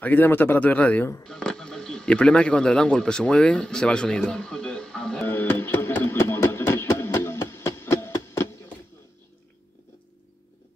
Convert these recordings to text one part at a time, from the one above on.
Aquí tenemos este aparato de radio. Y el problema es que cuando le da golpe se mueve, se va el sonido.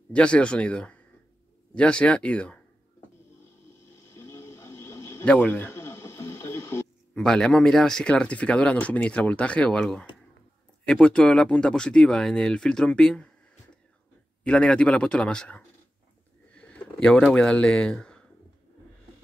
Ya se ha ido el sonido. Ya se ha ido. Ya vuelve. Vale, vamos a mirar si es que la rectificadora no suministra voltaje o algo. He puesto la punta positiva en el filtro en pi y la negativa la he puesto en la masa. Y ahora voy a darle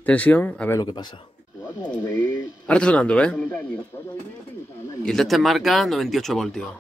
tensión a ver lo que pasa. Ahora está sonando, ¿ves? Y el tester marca 98 voltios.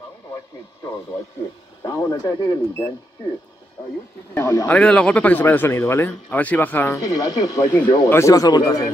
Ahora hay que dar los golpes para que se vaya el sonido, ¿vale? A ver si baja. A ver si baja el voltaje.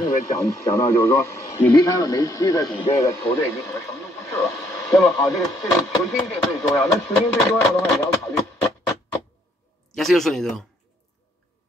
Ya ha sido el sonido.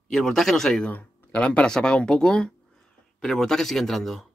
Y el voltaje no se ha ido. La lámpara se apaga un poco, pero el voltaje sigue entrando.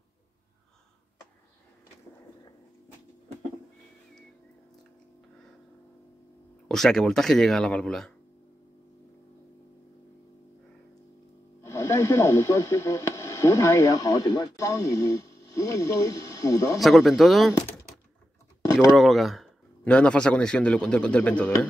O sea que voltaje llega a la válvula. Saco el pentodo y lo vuelvo a colocar. No es una falsa conexión del, del, del pentodo, ¿eh?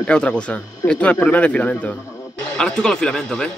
Es otra cosa. Esto es problema de filamento. Ahora estoy con los filamentos, ¿ves?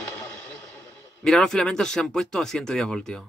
Mira, los filamentos se han puesto a 110 voltios.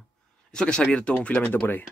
Eso que se ha abierto un filamento por ahí.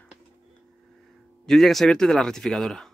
Yo diría que se ha abierto de la rectificadora.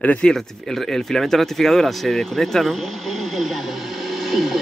Es decir, el, el filamento de la rectificadora se desconecta, ¿no?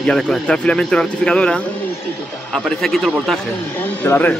Y al desconectar el filamento de la rectificadora, aparece aquí todo el voltaje de la red.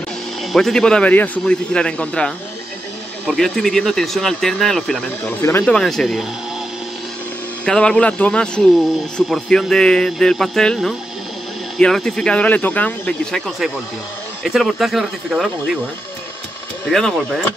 Pues este tipo de averías son muy difíciles de encontrar porque yo estoy midiendo tensión alterna en los filamentos. Los filamentos van en serie. Cada válvula toma su, su porción de, del pastel, ¿no? Y a la rectificadora le tocan 26,6 voltios. Este es el voltaje de la rectificadora, como digo, ¿eh? Le voy golpes, ¿eh?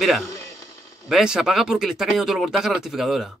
Mira, ¿ves? Se apaga porque le está cayendo todo el voltaje a la rectificadora.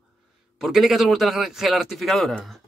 ¿Por qué le cae todo el voltaje a la rectificadora?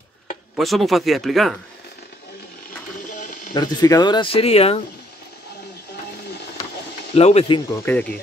Pues eso es muy fácil de explicar. La rectificadora sería la V5 que hay aquí.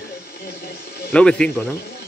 La V5, ¿no?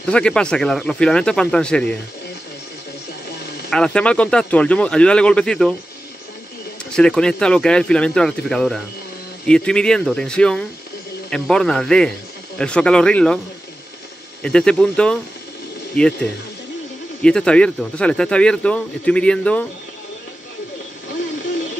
Entonces, ¿qué pasa? Que los filamentos van tan serie. Al hacer mal contacto, al ayudarle golpecito, se desconecta lo que es el filamento de la rectificadora. Y estoy midiendo tensión en bornas de el zócalo Rinlock entre este punto y este. Y este está abierto. Entonces, al estar está abierto, estoy midiendo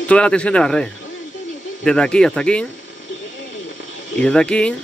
toda la tensión de la red. Desde aquí hasta aquí. Y desde aquí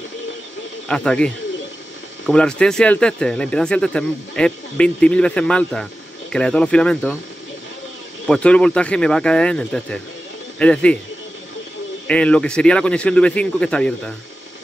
hasta aquí. Como la resistencia del teste, la impedancia del teste es 20.000 veces más alta que la de todos los filamentos, pues todo el voltaje me va a caer en el tester. Es decir, en lo que sería la conexión de V5 que está abierta.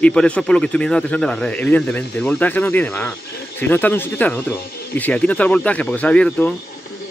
Y por eso es por lo que estoy midiendo la tensión de la red. Evidentemente, el voltaje no tiene más. Si no está en un sitio, está en otro. Y si aquí no está el voltaje porque se ha abierto,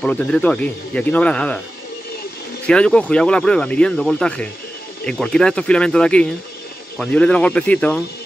pues lo tendré todo aquí. Y aquí no habrá nada. Si ahora yo cojo y hago la prueba midiendo voltaje en cualquiera de estos filamentos de aquí, cuando yo le doy los golpecitos,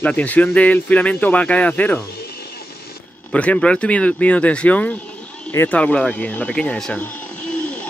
la tensión del filamento va a caer a cero. Por ejemplo, ahora estoy midiendo, midiendo tensión en esta válvula de aquí, en la pequeña esa.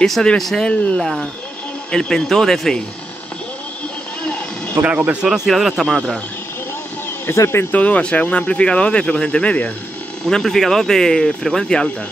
Esa debe ser la, el pentodo de FI. Porque la conversora osciladora está más atrás. Este es el pentodo, o sea, un amplificador de frecuencia intermedia. Un amplificador de frecuencia alta.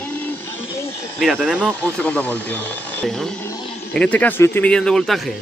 Mira, tenemos 11,2 voltios. En este caso yo estoy midiendo voltaje.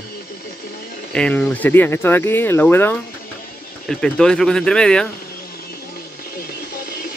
En, sería en esta de aquí, en la V2, el pentodo de frecuencia intermedia.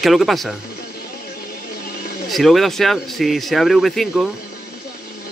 ¿Qué es lo que pasa? Si la V2 se, si se abre V5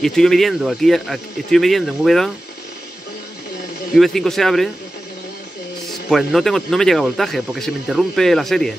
y estoy yo midiendo aquí, estoy midiendo en V2 y V5 se abre, pues no, tengo, no me llega voltaje porque se me interrumpe la serie.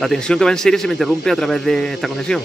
La tensión que va en serie se me interrumpe a través de esta conexión.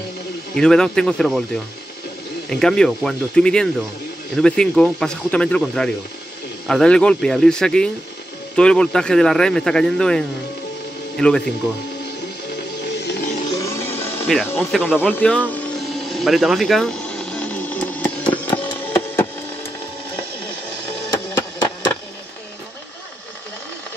Y en V2 tengo 0 voltios. En cambio, cuando estoy midiendo en V5 pasa justamente lo contrario. Al darle el golpe y abrirse aquí, todo el voltaje de la red me está cayendo en el V5. Mira, 11,2 voltios, varita mágica.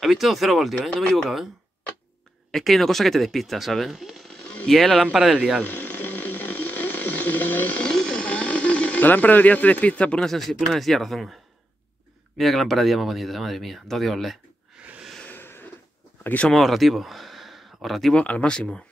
¿Has visto? 0 voltios, ¿eh? No me he equivocado, ¿eh? Es que hay una cosa que te despista, ¿sabes? Y es la lámpara del dial. La lámpara del dial te despista por una, por una sencilla razón. Mira qué día más bonita, madre mía. Dos dios LED. Aquí somos ahorrativos. Ahorrativos al máximo.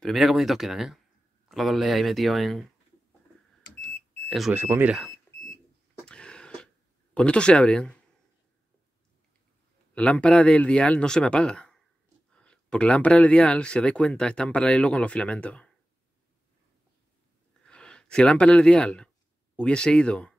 Pero mira qué bonitos quedan, ¿eh? Los dos LEDs ahí metidos en, en su S. Pues mira, cuando esto se abre, la lámpara del dial no se me apaga. Porque la lámpara del dial, si os dais cuenta, está en paralelo con los filamentos. Si la lámpara del dial hubiese ido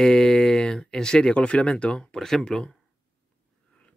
eh, en serie con los filamentos, por ejemplo,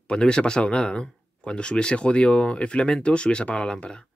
pues no hubiese pasado nada, ¿no? Cuando se hubiese jodido el filamento, se hubiese apagado la lámpara.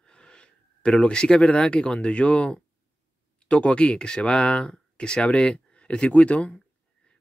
Pero lo que sí que es verdad es que cuando yo toco aquí, que se va, que se abre el circuito,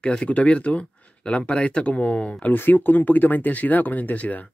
queda el circuito abierto, la lámpara está como a lucir con un poquito más intensidad o con menos intensidad.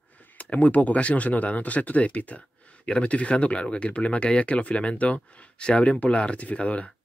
Es muy poco, casi no se nota, ¿no? Entonces esto te despista. Y ahora me estoy fijando, claro, que aquí el problema que hay es que los filamentos se abren por la rectificadora.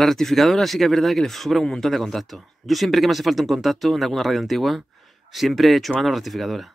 La rectificadora sí que es verdad que le sobra un montón de contactos. Yo siempre que me hace falta un contacto en alguna radio antigua, siempre he hecho mano a la rectificadora.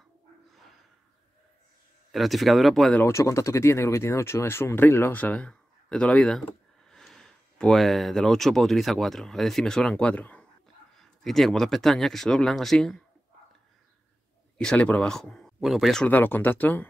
La rectificadora, pues de los ocho contactos que tiene, creo que tiene ocho, es un rinlo, ¿sabes? De toda la vida. Pues de los ocho, pues utiliza cuatro. Es decir, me sobran cuatro. Aquí tiene como dos pestañas que se doblan así y sale por abajo. Bueno, pues ya soldado los contactos.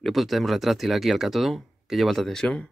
Le he puesto un retráctil aquí al cátodo, que lleva alta tensión.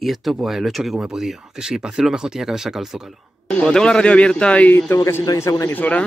Y esto pues lo he hecho aquí como he podido. Que sí, para hacerlo mejor tenía que haber sacado el zócalo. Cuando tengo la radio abierta y tengo que sintonizar una emisora,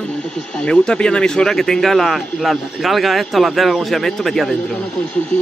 me gusta pillar una emisora que tenga las, las galgas estas, las delgas, como se llama esto, metidas dentro.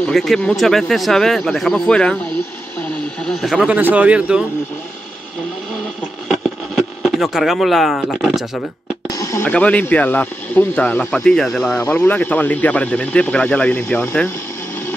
Porque es que muchas veces, ¿sabes? Las dejamos fuera, dejamos el condensador abierto y nos cargamos las planchas, ¿sabes? Acabo de limpiar las puntas, las patillas de la válvula, que estaban limpias aparentemente, porque ya la había limpiado antes.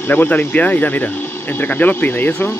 La he vuelto a limpiar y ya mira, entre cambiar los pines y eso,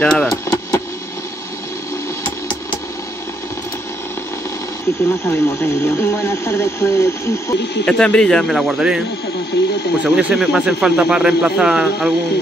ya nada. ¿Y qué más sabemos de ello? Buenas tardes, pues... Esta hembrilla me la guardaré, pues según se me hacen falta para reemplazar algún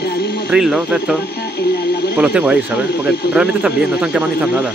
rillo de estos, pues los tengo ahí, ¿sabes? Porque realmente están bien, no están quemando ni están nada.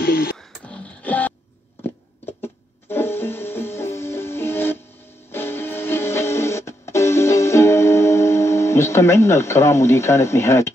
مستمعينا الكرام ودي كانت نهاية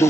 La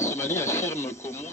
Somalie affirme qu'au moins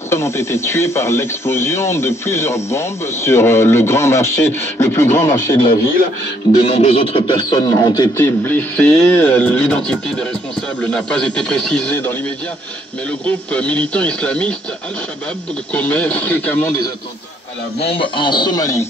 personnes ont été tuées par l'explosion de plusieurs bombes sur euh, le grand marché, le plus grand marché de la ville. De nombreuses autres personnes ont été blessées. L'identité des responsables n'a pas été précisée dans l'immédiat, mais le groupe militant islamiste Al-Shabaab commet fréquemment des attentats la bombe en Somalie.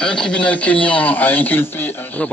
Un tribunal kényan a inculpé un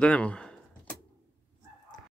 tenemos.